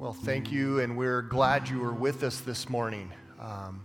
Well, thank you, and we're glad you were with us this morning. Um,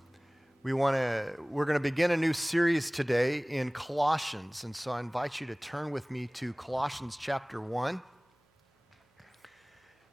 we want to we're going to begin a new series today in Colossians, and so I invite you to turn with me to Colossians chapter one.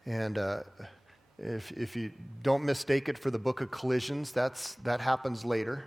And uh, if if you don't mistake it for the book of Collisions, that's that happens later.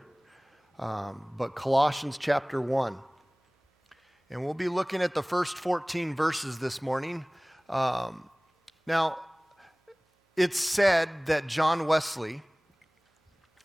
Um, but Colossians chapter one, and we'll be looking at the first 14 verses this morning. Um, now it's said that John Wesley,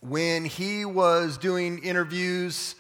when he was doing interviews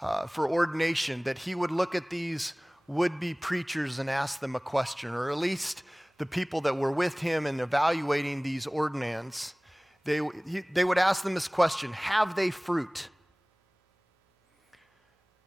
uh, for ordination, that he would look at these would be preachers and ask them a question, or at least the people that were with him in evaluating these ordinands, they, they would ask them this question Have they fruit?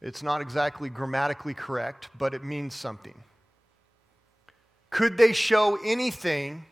It's not exactly grammatically correct, but it means something. Could they show anything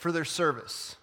for their service?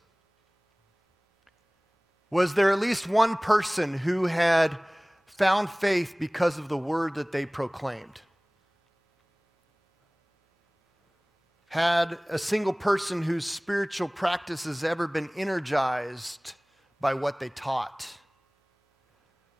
Was there at least one person who had found faith because of the word that they proclaimed? Had a single person whose spiritual practice has ever been energized by what they taught?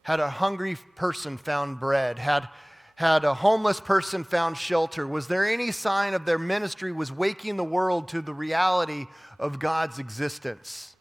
Had a hungry person found bread? Had had a homeless person found shelter? Was there any sign of their ministry was waking the world to the reality of God's existence?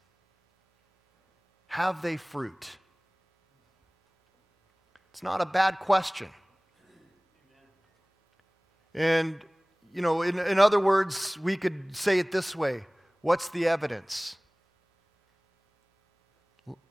Have they fruit? It's not a bad question. And, you know, in, in other words, we could say it this way What's the evidence?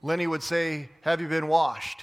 Lenny would say, Have you been washed?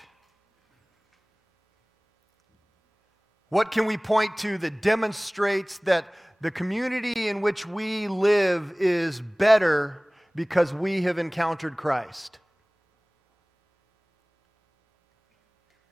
What can we point to that demonstrates that the community in which we live is better because we have encountered Christ?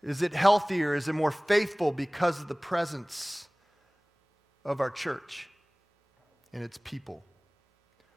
Is it healthier? Is it more faithful because of the presence of our church and its people?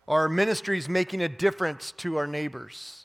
Are our ministries making a difference to our neighbors?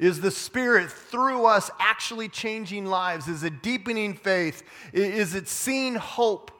Is the Spirit through us actually changing lives? Is it deepening faith? Is it seeing hope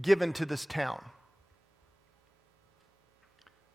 given to this town?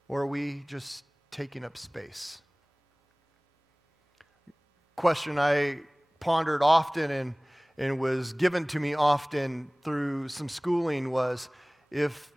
Or are we just taking up space? Question I pondered often and, and was given to me often through some schooling was if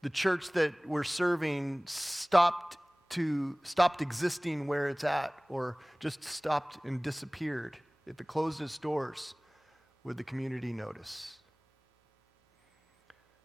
the church that we're serving stopped to stopped existing where it's at or just stopped and disappeared, if it closed its doors, would the community notice?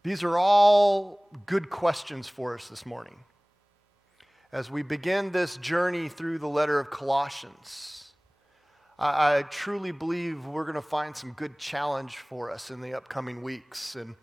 These are all good questions for us this morning. As we begin this journey through the letter of Colossians, I, I truly believe we're going to find some good challenge for us in the upcoming weeks. And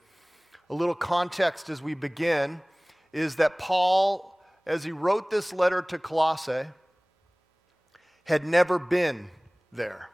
a little context as we begin is that Paul as he wrote this letter to Colossae, had never been there.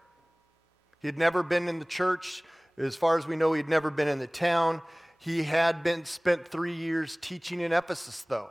He had never been in the church. As far as we know, he'd never been in the town. He had been spent three years teaching in Ephesus, though,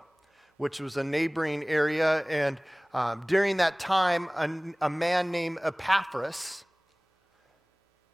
which was a neighboring area. And um, during that time, a, a man named Epaphras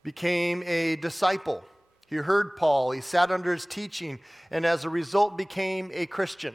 became a disciple. He heard Paul, he sat under his teaching, and as a result became a Christian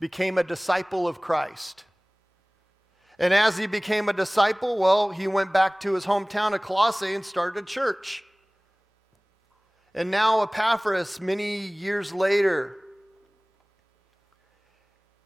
became a disciple of Christ. And as he became a disciple, well, he went back to his hometown of Colossae and started a church. And now Epaphras, many years later,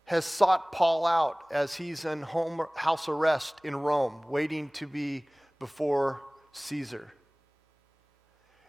has sought Paul out as he's in home, house arrest in Rome, waiting to be before Caesar.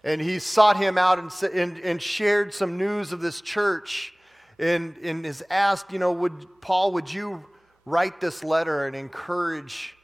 And he sought him out and, and, and shared some news of this church and, and is asked, you know, would Paul, would you write this letter and encourage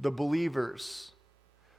the believers?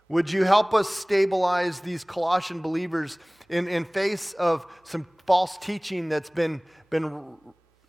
Would you help us stabilize these Colossian believers in, in face of some false teaching that's been, been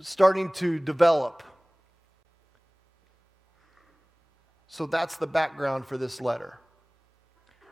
starting to develop? So that's the background for this letter.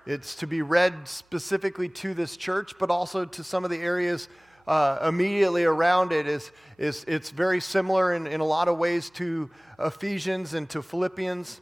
It's to be read specifically to this church, but also to some of the areas uh, immediately around it is, is it's very similar in, in a lot of ways to Ephesians and to Philippians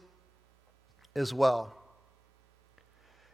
as well.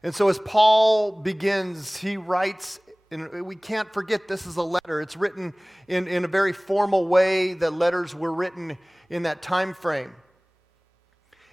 And so as Paul begins, he writes And we can't forget this is a letter. It's written in, in a very formal way that letters were written in that time frame.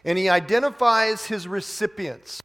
And he identifies his recipients.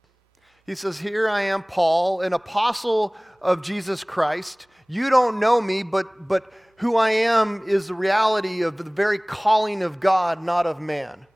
He says, Here I am, Paul, an apostle of Jesus Christ. You don't know me, but, but who I am is the reality of the very calling of God, not of man.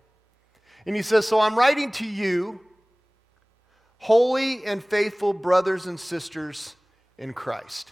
And he says, So I'm writing to you, holy and faithful brothers and sisters in Christ.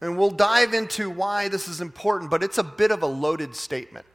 And we'll dive into why this is important, but it's a bit of a loaded statement.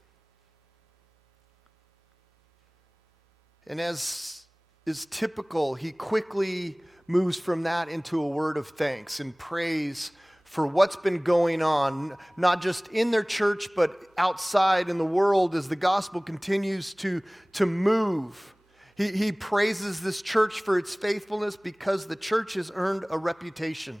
And as is typical, he quickly moves from that into a word of thanks and praise for what's been going on, not just in their church, but outside in the world as the gospel continues to, to move. He, he praises this church for its faithfulness because the church has earned a reputation.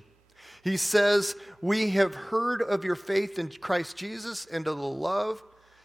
He says, We have heard of your faith in Christ Jesus and of the love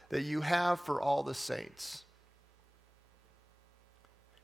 that you have for all the saints.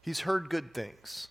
He's heard good things,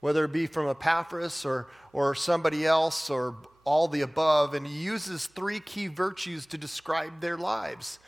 whether it be from Epaphras or, or somebody else or all the above. And he uses three key virtues to describe their lives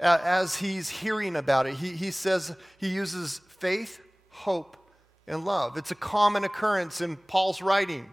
uh, as he's hearing about it. He, he says he uses faith, hope, and love. It's a common occurrence in Paul's writing.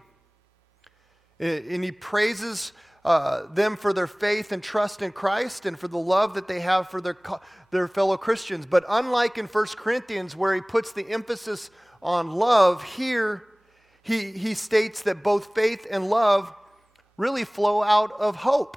And he praises uh, them for their faith and trust in Christ and for the love that they have for their, their fellow Christians. But unlike in 1 Corinthians, where he puts the emphasis on love, here he, he states that both faith and love really flow out of hope.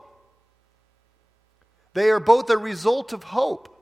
They are both a result of hope.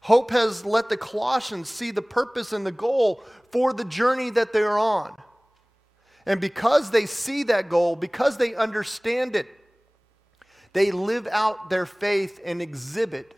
Hope has let the Colossians see the purpose and the goal for the journey that they're on. And because they see that goal, because they understand it, they live out their faith and exhibit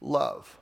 love.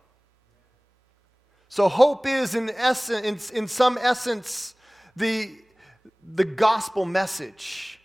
So, hope is, in, essence, in, some essence, the, the gospel message.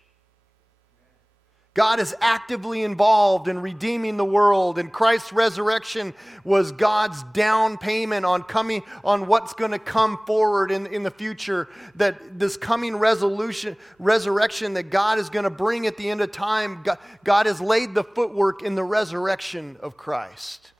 God is actively involved in redeeming the world, and Christ's resurrection was God's down payment on coming on what's going to come forward in, in the future. That this coming resolution, resurrection that God is going to bring at the end of time, God, God has laid the footwork in the resurrection of Christ.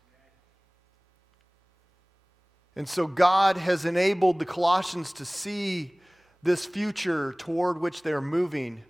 And so God has enabled the Colossians to see this future toward which they're moving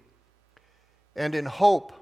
and in hope,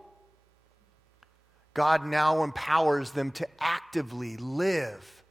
God now empowers them to actively live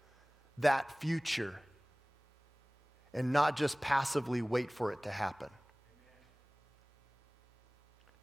that future and not just passively wait for it to happen.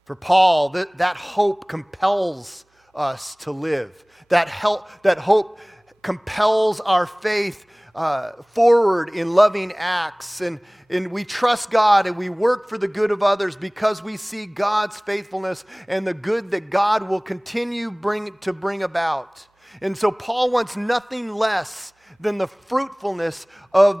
For Paul, that, that hope compels us to live. That, help, that hope compels our faith uh, forward in loving acts. And, and we trust God and we work for the good of others because we see God's faithfulness and the good that God will continue bring, to bring about. And so Paul wants nothing less than the fruitfulness of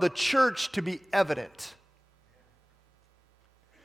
the church to be evident.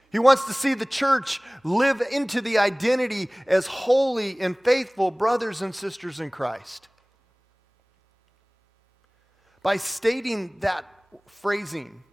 He wants to see the church live into the identity as holy and faithful brothers and sisters in Christ by stating that phrasing.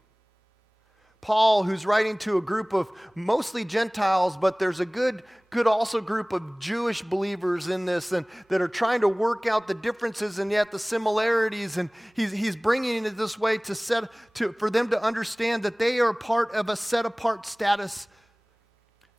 Paul, who's writing to a group of mostly Gentiles, but there's a good, good also group of Jewish believers in this and that are trying to work out the differences and yet the similarities. And he's, he's bringing it this way to set, to, for them to understand that they are part of a set apart status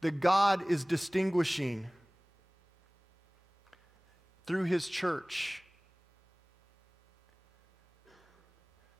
that God is distinguishing through his church.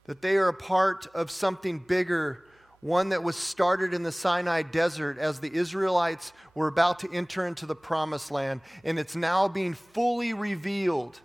That they are a part of something bigger, one that was started in the Sinai desert as the Israelites were about to enter into the promised land. And it's now being fully revealed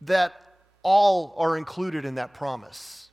that all are included in that promise.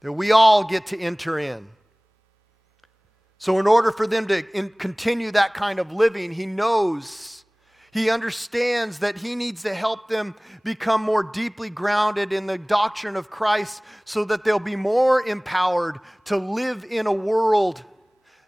That we all get to enter in. So, in order for them to in, continue that kind of living, he knows he understands that he needs to help them become more deeply grounded in the doctrine of Christ so that they'll be more empowered to live in a world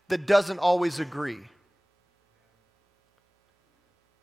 that doesn't always agree.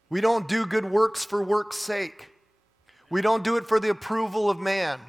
We don't do good works for work's sake. We don't do it for the approval of man.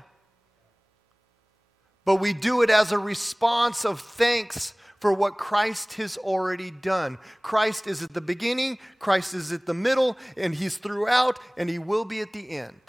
but we do it as a response of thanks for what Christ has already done. Christ is at the beginning, Christ is at the middle, and He's throughout, and He will be at the end.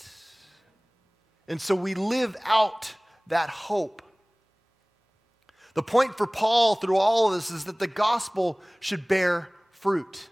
And so we live out that hope. The point for Paul through all of this is that the gospel should bear fruit.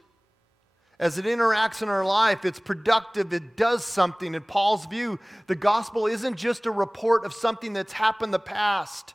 As it interacts in our life, it's productive, it does something. In Paul's view, the gospel isn't just a report of something that's happened in the past,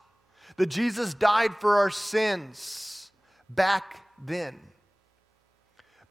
that Jesus died for our sins back then.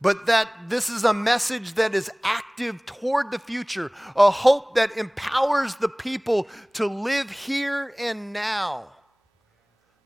But that this is a message that is active toward the future, a hope that empowers the people to live here and now,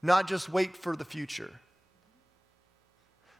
not just wait for the future.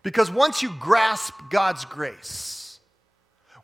Because once you grasp God's grace,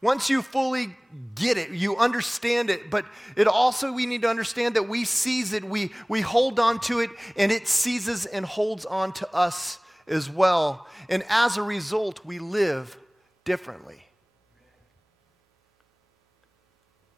once you fully get it, you understand it, but it also, we need to understand that we seize it, we, we hold on to it, and it seizes and holds on to us as well. And as a result, we live differently.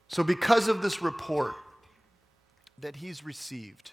So, because of this report that he's received,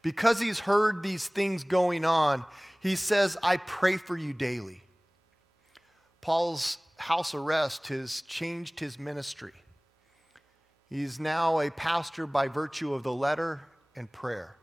because he's heard these things going on, he says, I pray for you daily. Paul's house arrest has changed his ministry. He's now a pastor by virtue of the letter and prayer.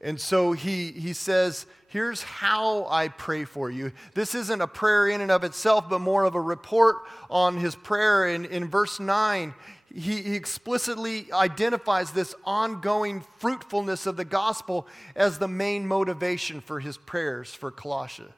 And so he, he says, Here's how I pray for you. This isn't a prayer in and of itself, but more of a report on his prayer. In, in verse 9, he, explicitly identifies this ongoing fruitfulness of the gospel as the main motivation for his prayers for Colossia.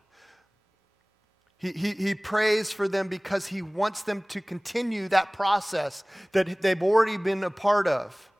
He, he, he prays for them because he wants them to continue that process that they've already been a part of.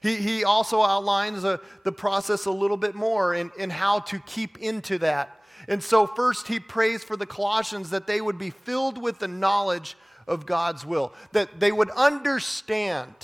He, he also outlines a, the process a little bit more in, in how to keep into that. And so, first, he prays for the Colossians that they would be filled with the knowledge of God's will, that they would understand,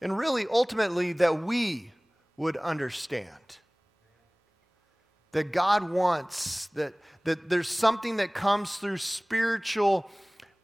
and really ultimately that we would understand. That God wants, that, that there's something that comes through spiritual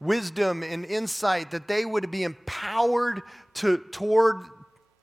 wisdom and insight, that they would be empowered to, toward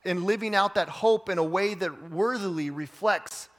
and living out that hope in a way that worthily reflects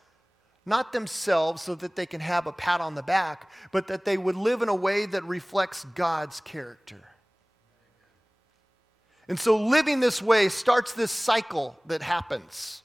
not themselves so that they can have a pat on the back, but that they would live in a way that reflects God's character. And so, living this way starts this cycle that happens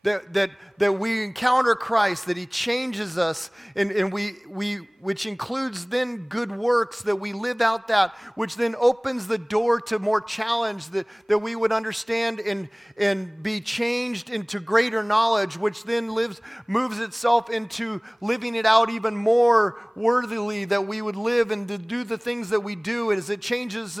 that, that, that we encounter Christ, that He changes us, and, and we, we, which includes then good works, that we live out that, which then opens the door to more challenge, that, that we would understand and, and be changed into greater knowledge, which then lives, moves itself into living it out even more worthily, that we would live and to do the things that we do. As it changes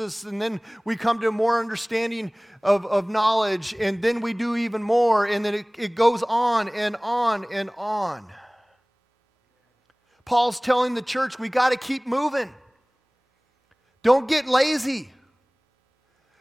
us, and then we come to more understanding of, of knowledge, and then we do even more, and then it, it goes on and on and on. Paul's telling the church we got to keep moving. Don't get lazy.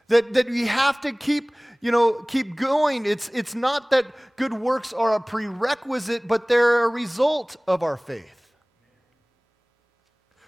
That, that we have to keep, you know, keep going. It's, it's not that good works are a prerequisite, but they're a result of our faith.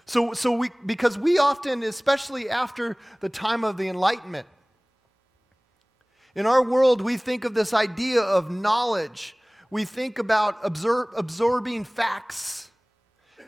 So, so we, because we often, especially after the time of the Enlightenment, in our world, we think of this idea of knowledge. We think about absor- absorbing facts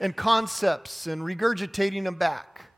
and concepts and regurgitating them back.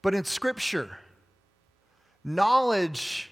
But in Scripture, knowledge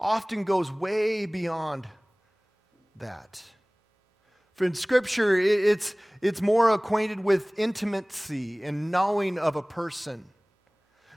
often goes way beyond that. For in Scripture, it's, it's more acquainted with intimacy and knowing of a person.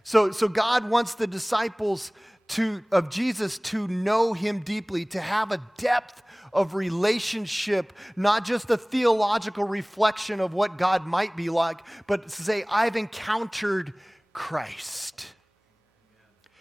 So, so God wants the disciples to, of Jesus to know him deeply, to have a depth of relationship, not just a theological reflection of what God might be like, but to say, I've encountered Christ.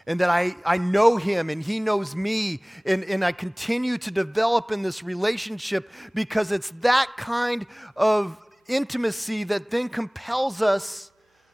And that I, I know him and he knows me, and, and I continue to develop in this relationship because it's that kind of intimacy that then compels us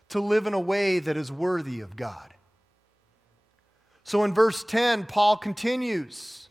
to live in a way that is worthy of God. So in verse 10, Paul continues.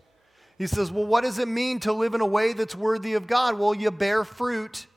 He says, Well, what does it mean to live in a way that's worthy of God? Well, you bear fruit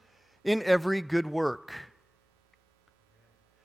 in every good work.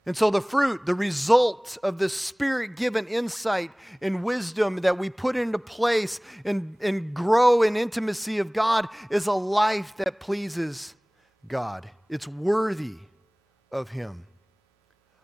And so, the fruit, the result of the spirit given insight and wisdom that we put into place and, and grow in intimacy of God is a life that pleases God. It's worthy of Him.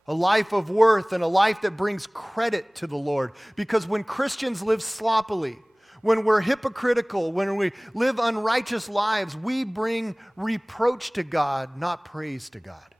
A life of worth and a life that brings credit to the Lord. Because when Christians live sloppily, when we're hypocritical, when we live unrighteous lives, we bring reproach to God, not praise to God.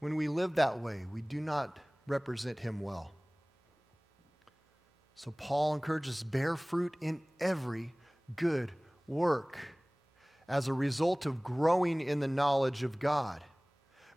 When we live that way, we do not represent him well. So Paul encourages bear fruit in every good work as a result of growing in the knowledge of God.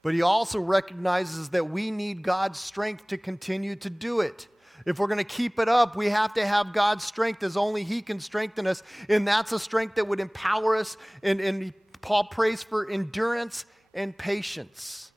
But he also recognizes that we need God's strength to continue to do it. If we're going to keep it up, we have to have God's strength as only He can strengthen us. And that's a strength that would empower us. And, and Paul prays for endurance and patience.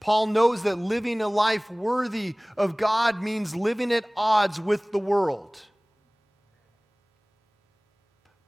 Paul knows that living a life worthy of God means living at odds with the world.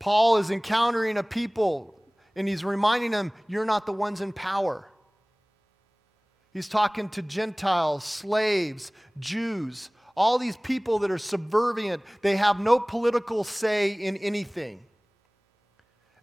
Paul is encountering a people and he's reminding them, You're not the ones in power. He's talking to Gentiles, slaves, Jews, all these people that are subservient. They have no political say in anything.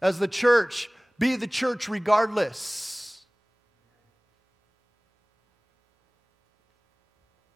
As the church, be the church regardless.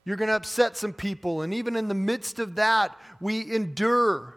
You're going to upset some people. And even in the midst of that, we endure.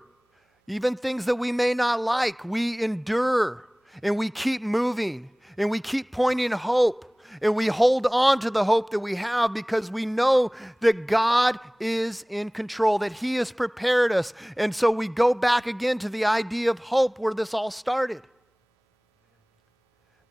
Even things that we may not like, we endure. And we keep moving. And we keep pointing hope. And we hold on to the hope that we have because we know that God is in control, that He has prepared us. And so we go back again to the idea of hope where this all started.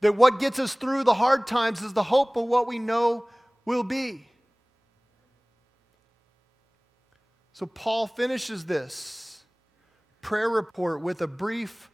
That what gets us through the hard times is the hope of what we know will be. So Paul finishes this prayer report with a brief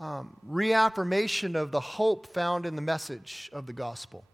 um, reaffirmation of the hope found in the message of the gospel.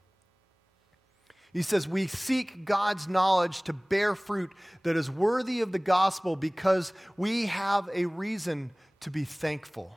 He says, We seek God's knowledge to bear fruit that is worthy of the gospel because we have a reason to be thankful.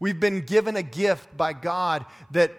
We've been given a gift by God that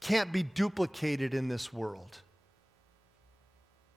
can't be duplicated in this world.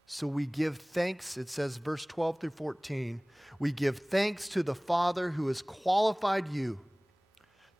So we give thanks, it says, verse 12 through 14. We give thanks to the Father who has qualified you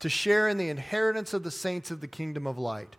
to share in the inheritance of the saints of the kingdom of light.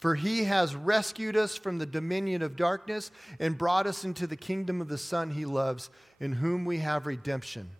For he has rescued us from the dominion of darkness and brought us into the kingdom of the Son he loves, in whom we have redemption,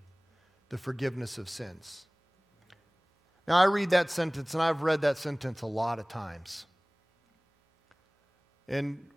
the forgiveness of sins. Now, I read that sentence, and I've read that sentence a lot of times. And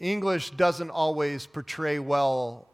English doesn't always portray well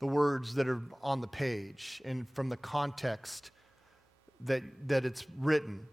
the words that are on the page and from the context that, that it's written.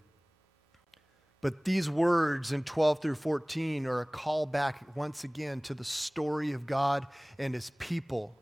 But these words in 12 through 14 are a call back once again to the story of God and his people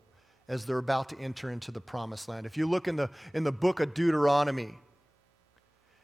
as they're about to enter into the promised land. If you look in the, in the book of Deuteronomy,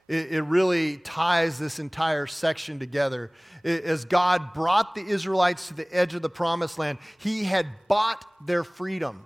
it, it really ties this entire section together. It, as God brought the Israelites to the edge of the promised land, He had bought their freedom.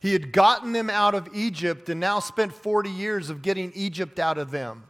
He had gotten them out of Egypt and now spent 40 years of getting Egypt out of them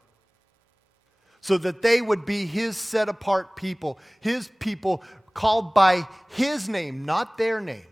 so that they would be His set apart people, His people called by His name, not their name.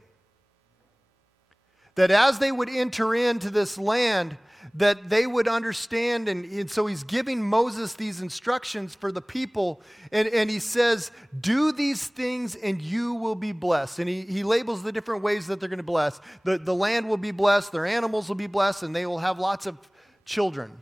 That as they would enter into this land, that they would understand. And, and, so he's giving Moses these instructions for the people. And, and he says, Do these things and you will be blessed. And he, he labels the different ways that they're going to bless. The, the land will be blessed, their animals will be blessed, and they will have lots of children.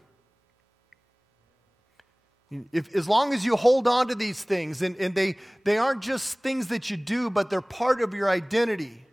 If, as long as you hold on to these things, and, and they, they aren't just things that you do, but they're part of your identity.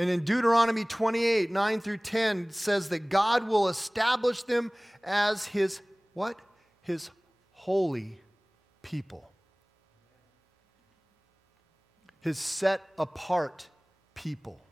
And in Deuteronomy 28, 9 through 10 says that God will establish them as his what? His holy people. His set apart people.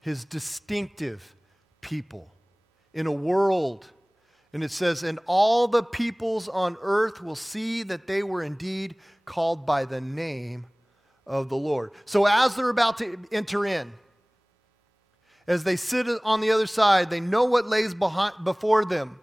His distinctive people. In a world, and it says, and all the peoples on earth will see that they were indeed called by the name of the Lord. So, as they're about to enter in, As they sit on the other side, they know what lays behind, before them.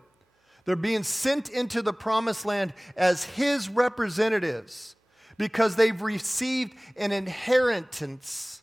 They're being sent into the promised land as his representatives because they've received an inheritance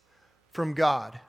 from God.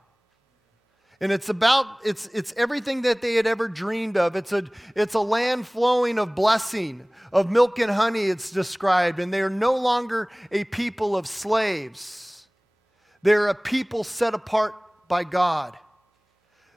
And it's about, it's, it's everything that they had ever dreamed of. It's a, it's a land flowing of blessing, of milk and honey, it's described. And they are no longer a people of slaves, they're a people set apart by God.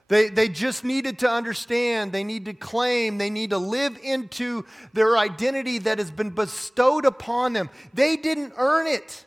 They, they just needed to understand, they need to claim, they need to live into their identity that has been bestowed upon them. They didn't earn it,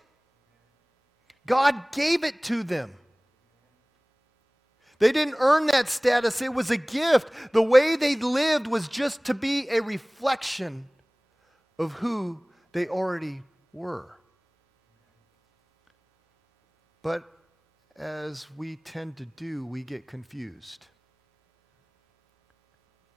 God gave it to them. They didn't earn that status, it was a gift. The way they lived was just to be a reflection of who they already were. But as we tend to do, we get confused.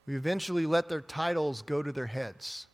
We eventually let their titles go to their heads.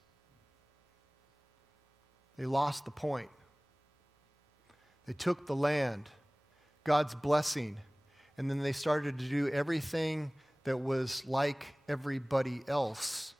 They lost the point. They took the land, God's blessing, and then they started to do everything that was like everybody else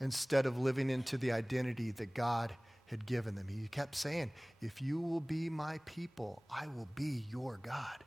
instead of living into the identity that God had given them. He kept saying, If you will be my people, I will be your God.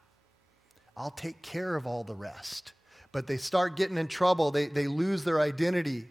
I'll take care of all the rest. But they start getting in trouble, they, they lose their identity.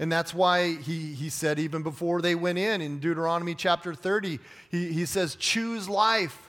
And that's why he, he said, even before they went in, in Deuteronomy chapter 30, he, he says, Choose life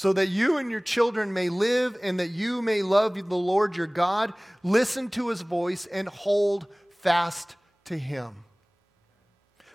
so that you and your children may live and that you may love the Lord your God. Listen to his voice and hold fast to him.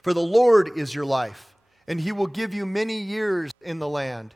For the Lord is your life, and he will give you many years in the land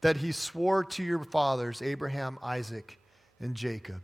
that he swore to your fathers, Abraham, Isaac, and Jacob.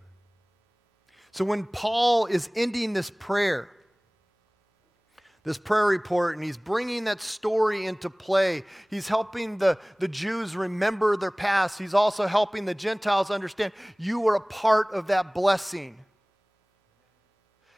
So when Paul is ending this prayer, this prayer report, and he's bringing that story into play. He's helping the, the Jews remember their past. He's also helping the Gentiles understand you are a part of that blessing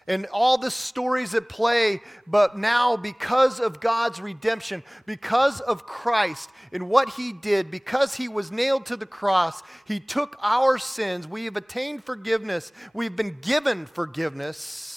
and all the stories at play, but now because of God's redemption, because of Christ and what he did, because he was nailed to the cross, he took our sins. We have attained forgiveness, we've been given forgiveness.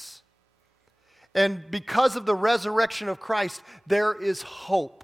And because of the resurrection of Christ, there is hope.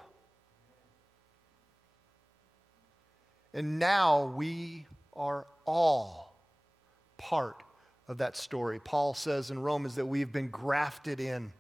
And now we are all part of that story. Paul says in Romans that we've been grafted in.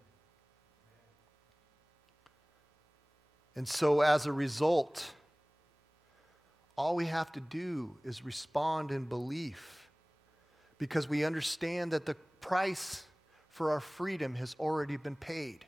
And so, as a result, all we have to do is respond in belief because we understand that the price for our freedom has already been paid.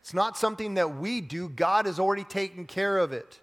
It's not something that we do, God has already taken care of it.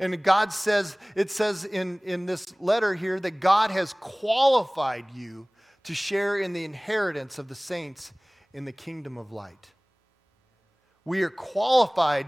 And God says, it says in, in this letter here that God has qualified you to share in the inheritance of the saints in the kingdom of light. We are qualified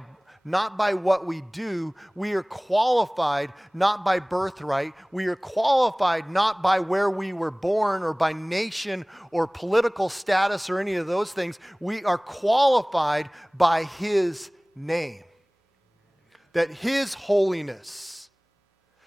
not by what we do. We are qualified not by birthright. We are qualified not by where we were born or by nation or political status or any of those things. We are qualified by His name, that His holiness.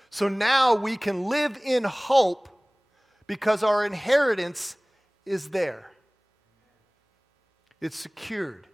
So now we can live in hope because our inheritance is there. It's secured.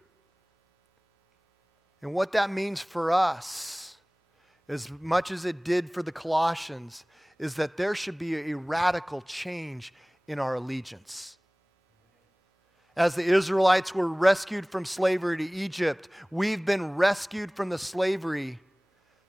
And what that means for us, as much as it did for the Colossians, is that there should be a radical change in our allegiance. As the Israelites were rescued from slavery to Egypt, we've been rescued from the slavery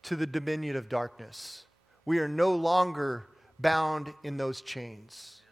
to the dominion of darkness. We are no longer bound in those chains.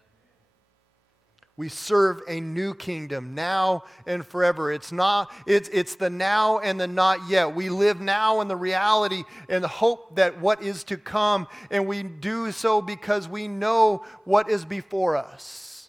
We serve a new kingdom now and forever. It's not it's it's the now and the not yet. We live now in the reality and the hope that what is to come and we do so because we know what is before us.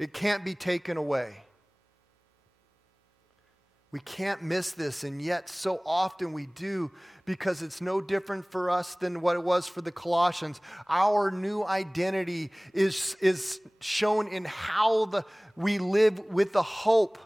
It can't be taken away. We can't miss this, and yet so often we do because it's no different for us than what it was for the Colossians. Our new identity is, is shown in how the, we live with the hope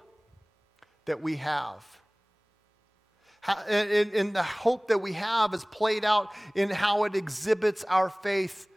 that we have. and, and the hope that we have is played out in how it exhibits our faith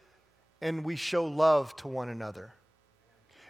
and we show love to one another.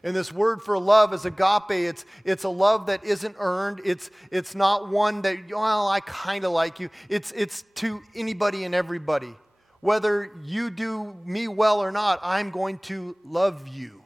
And this word for love is agape. It's, it's a love that isn't earned. It's, it's not one that, well, I kind of like you. It's, it's to anybody and everybody. Whether you do me well or not, I'm going to love you.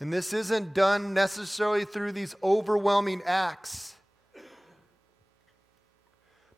And this isn't done necessarily through these overwhelming acts,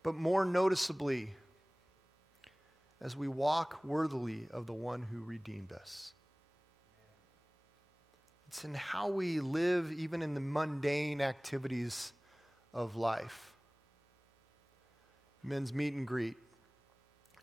but more noticeably as we walk worthily of the one who redeemed us. It's in how we live, even in the mundane activities of life. Men's meet and greet.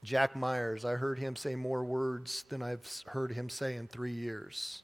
Jack Myers, I heard him say more words than I've heard him say in three years.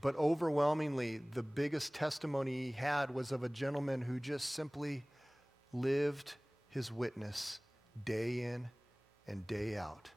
But overwhelmingly, the biggest testimony he had was of a gentleman who just simply lived his witness day in and day out.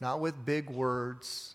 Not with big words,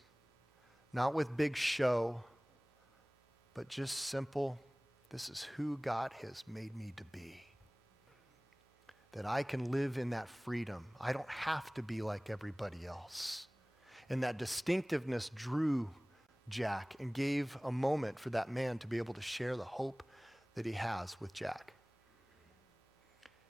not with big show, but just simple this is who God has made me to be. That I can live in that freedom. I don't have to be like everybody else. And that distinctiveness drew Jack and gave a moment for that man to be able to share the hope that he has with Jack.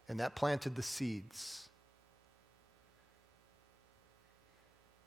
And that planted the seeds.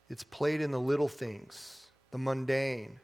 It's played in the little things, the mundane,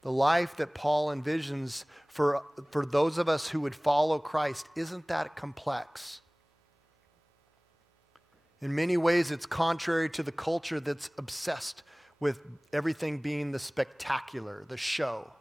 the life that Paul envisions for, for those of us who would follow Christ. Isn't that complex? In many ways, it's contrary to the culture that's obsessed with everything being the spectacular, the show.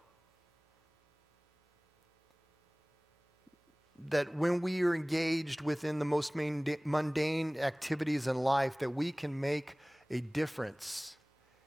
That when we are engaged within the most mundane activities in life that we can make a difference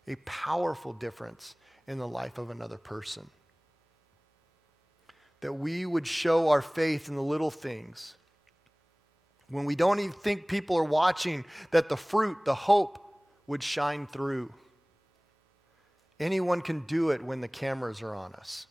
a powerful difference in the life of another person. That we would show our faith in the little things. When we don't even think people are watching that the fruit the hope would shine through. Anyone can do it when the cameras are on us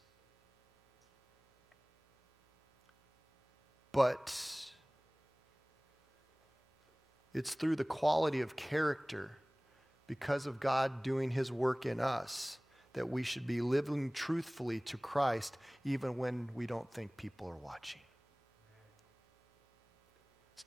but it's through the quality of character because of God doing his work in us that we should be living truthfully to Christ even when we don't think people are watching.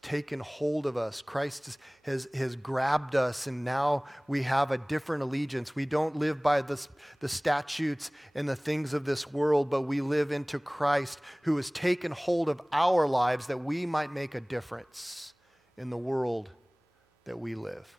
Taken hold of us. Christ has, has grabbed us, and now we have a different allegiance. We don't live by this, the statutes and the things of this world, but we live into Christ who has taken hold of our lives that we might make a difference in the world that we live.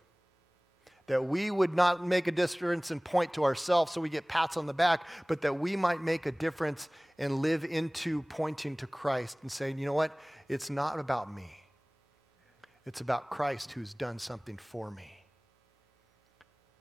That we would not make a difference and point to ourselves so we get pats on the back, but that we might make a difference and live into pointing to Christ and saying, you know what? It's not about me. It's about Christ who's done something for me.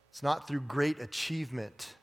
It's not through great achievement,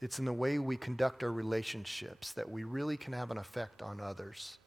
it's in the way we conduct our relationships that we really can have an effect on others.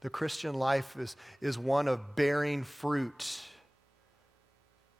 The Christian life is, is one of bearing fruit.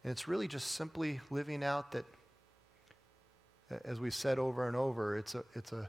And it's really just simply living out that, as we said over and over, it's a, it's a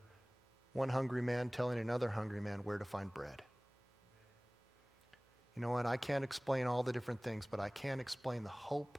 one hungry man telling another hungry man where to find bread. You know what? I can't explain all the different things, but I can explain the hope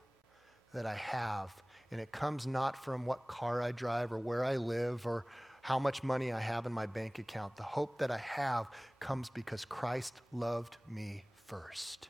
that I have. And it comes not from what car I drive or where I live or how much money I have in my bank account. The hope that I have comes because Christ loved me first.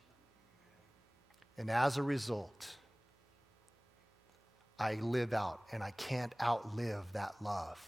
And as a result, I live out, and I can't outlive that love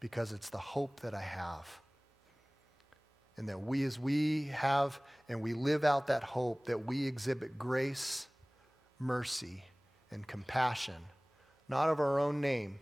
because it's the hope that I have and that we, as we have and we live out that hope, that we exhibit grace, mercy, and compassion, not of our own name,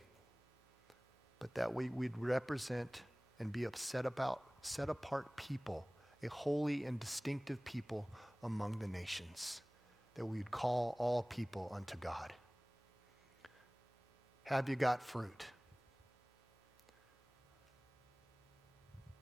but that we, we'd represent and be a set, about, set apart people, a holy and distinctive people among the nations, that we'd call all people unto God. Have you got fruit?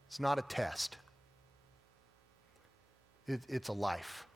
It's not a test. It, it's a life.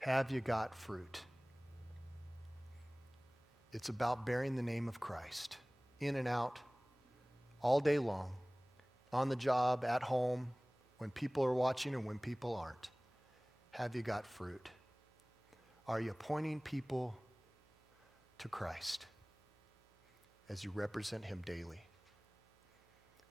Have you got fruit? It's about bearing the name of Christ in and out, all day long, on the job, at home, when people are watching and when people aren't. Have you got fruit? Are you pointing people to Christ as you represent him daily?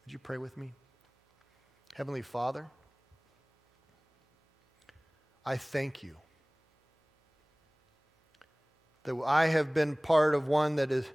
Would you pray with me? Heavenly Father, I thank you that I have been part of one that is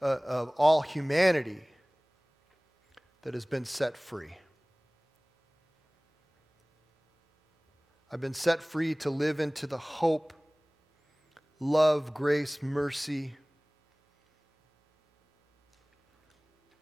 uh, of all humanity that has been set free. I've been set free to live into the hope, love, grace, mercy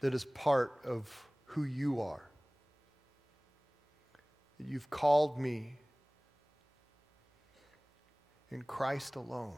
that is part of who you are. That You've called me in Christ alone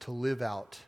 to live out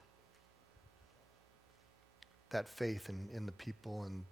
that faith in, in the people and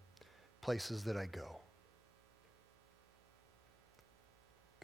places that I go.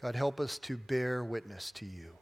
God, help us to bear witness to you.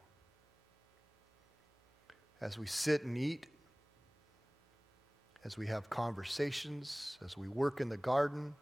As we sit and eat, as we have conversations, as we work in the garden,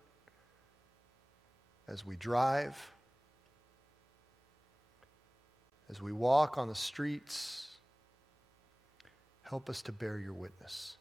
as we drive, as we walk on the streets, help us to bear your witness.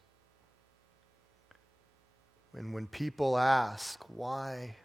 And when people ask why,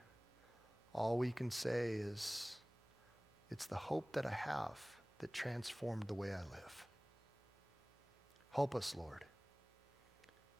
all we can say is, it's the hope that I have that transformed the way I live. Help us, Lord.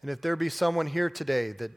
And if there be someone here today that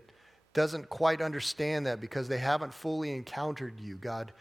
doesn't quite understand that because they haven't fully encountered you, God,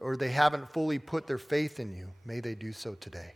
or they haven't fully put their faith in you, may they do so today.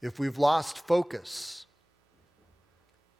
If we've lost focus,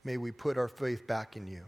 may we put our faith back in you.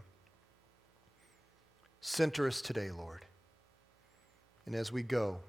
Center us today, Lord. And as we go,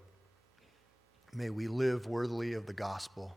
May we live worthily of the gospel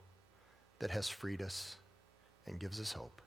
that has freed us and gives us hope.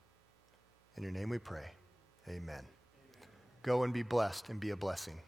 In your name we pray. Amen. Amen. Go and be blessed and be a blessing.